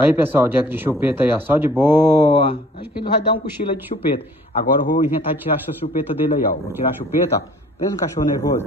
Aí, pessoal, Jack de chupeta aí, ó, só de boa. Acho que ele vai dar um cochilo de chupeta. Agora eu vou inventar de tirar essa chupeta dele aí, ó. Vou tirar a chupeta, ó. Pensa um cachorro nervoso.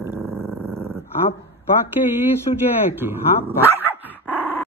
Rapaz, que isso, Jack? Rapaz.